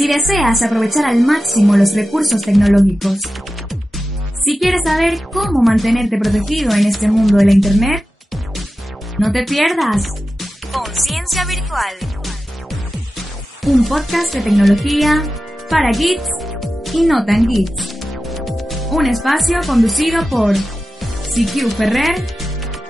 si deseas aprovechar al máximo los recursos tecnológicos. Si quieres saber cómo mantenerte protegido en este mundo de la Internet, no te pierdas Conciencia Virtual, un podcast de tecnología para geeks y no tan geeks. Un espacio conducido por CQ Ferrer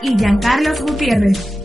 y Giancarlos Gutiérrez.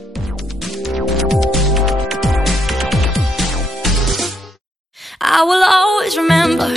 Remember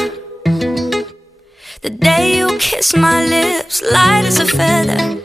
the day you kissed my lips, light as a feather.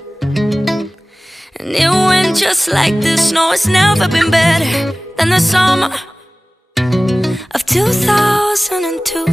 And it went just like this. No, it's never been better than the summer of 2002.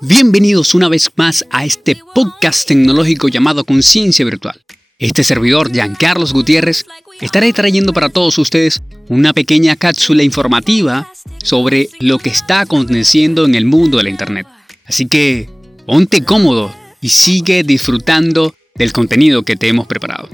Bienvenidos una vez más a este podcast tecnológico llamado Conciencia Virtual. Este servidor, Giancarlos Gutiérrez, estaré trayendo para todos ustedes una pequeña cápsula informativa sobre lo que está aconteciendo en el mundo de la Internet. Así que ponte cómodo y sigue disfrutando del contenido que te hemos preparado.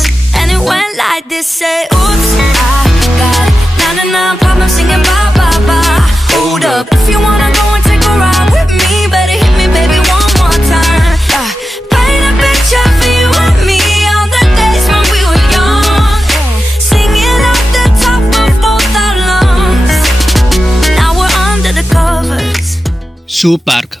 Supark,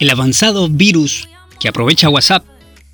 el avanzado virus que aprovecha WhatsApp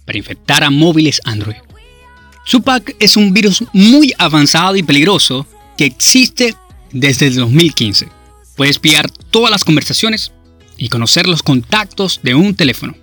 para infectar a móviles Android. Supac es un virus muy avanzado y peligroso que existe desde el 2015. Puede espiar todas las conversaciones y conocer los contactos de un teléfono.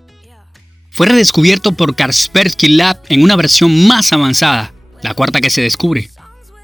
Fue redescubierto por Kaspersky Lab en una versión más avanzada, la cuarta que se descubre.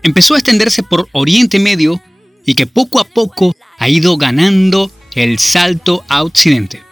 Empezó a extenderse por Oriente Medio y que poco a poco ha ido ganando el salto a Occidente.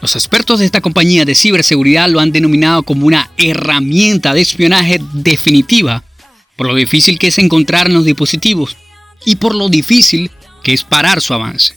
Los expertos de esta compañía de ciberseguridad lo han denominado como una herramienta de espionaje definitiva, por lo difícil que es encontrar los dispositivos y por lo difícil que es parar su avance.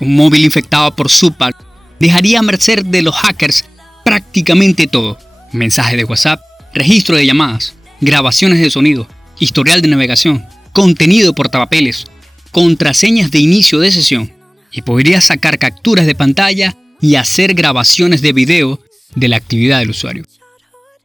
Un móvil infectado por Supac dejaría a merced de los hackers prácticamente todo. Mensaje de WhatsApp, registro de llamadas, grabaciones de sonido, historial de navegación, contenido por portapapeles, contraseñas de inicio de sesión y podría sacar capturas de pantalla y hacer grabaciones de video de la actividad del usuario.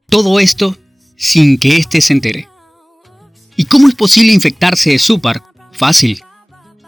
Todo esto sin que éste se entere. ¿Y cómo es posible infectarse de Supar? Fácil.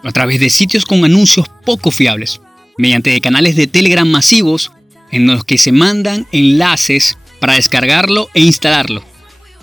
A través de sitios con anuncios poco fiables, mediante canales de Telegram masivos en los que se mandan enlaces para descargarlo e instalarlo,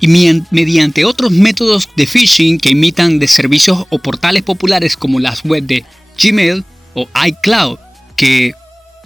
y mediante otros métodos de phishing que imitan de servicios o portales populares como las web de Gmail o iCloud, que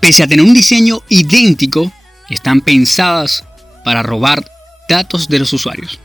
pese a tener un diseño idéntico, están pensadas para robar datos de los usuarios.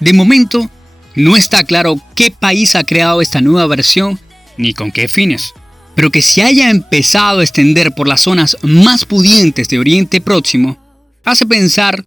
De momento, no está claro qué país ha creado esta nueva versión ni con qué fines, pero que se haya empezado a extender por las zonas más pudientes de Oriente Próximo hace pensar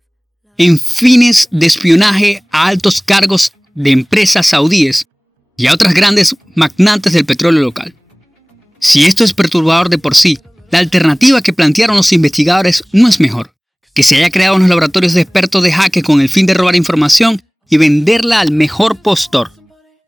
en fines de espionaje a altos cargos de empresas saudíes y a otras grandes magnates del petróleo local. Si esto es perturbador de por sí, la alternativa que plantearon los investigadores no es mejor, que se haya creado unos laboratorios de expertos de hacker con el fin de robar información y venderla al mejor postor.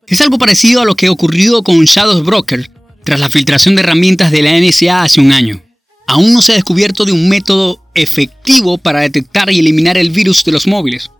Es algo parecido a lo que ocurrió con Shadows Broker tras la filtración de herramientas de la NSA hace un año. Aún no se ha descubierto de un método efectivo para detectar y eliminar el virus de los móviles,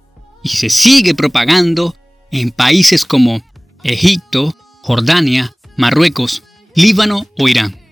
y se sigue propagando en países como Egipto, Jordania, Marruecos, Líbano o Irán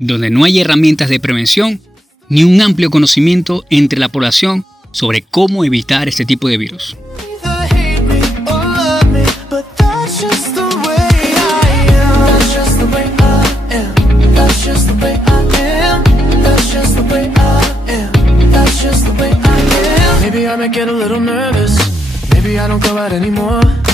donde no hay herramientas de prevención ni un amplio conocimiento entre la población sobre cómo evitar este tipo de virus.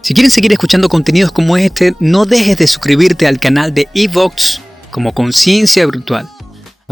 Si quieren seguir escuchando contenidos como este, no dejes de suscribirte al canal de Evox como Conciencia Virtual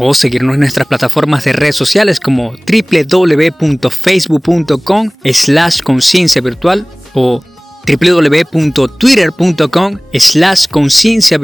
o seguirnos en nuestras plataformas de redes sociales como www.facebook.com slash conciencia virtual o www.twitter.com slash conciencia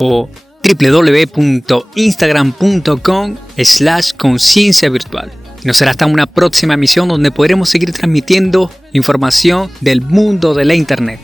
o www.instagram.com slash conciencia virtual. Nos será hasta una próxima emisión donde podremos seguir transmitiendo información del mundo de la Internet.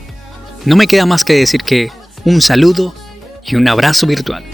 No me queda más que decir que un saludo y un abrazo virtual.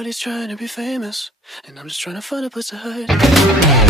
Everybody's trying to be famous, and I'm just trying to find a place to hide.